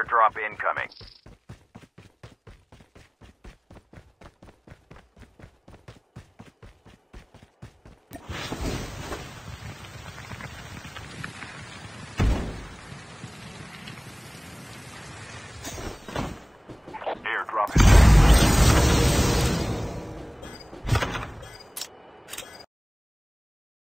Airdrop incoming.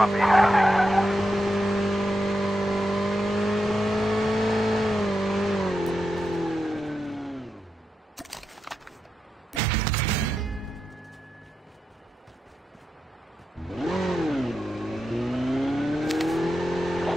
Airdrop incoming.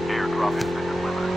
Airdrop has been delivered.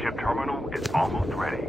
Chip terminal is almost ready.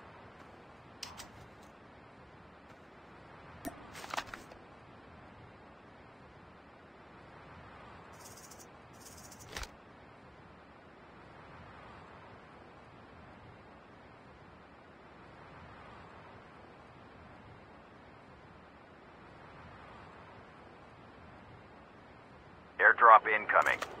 Airdrop incoming.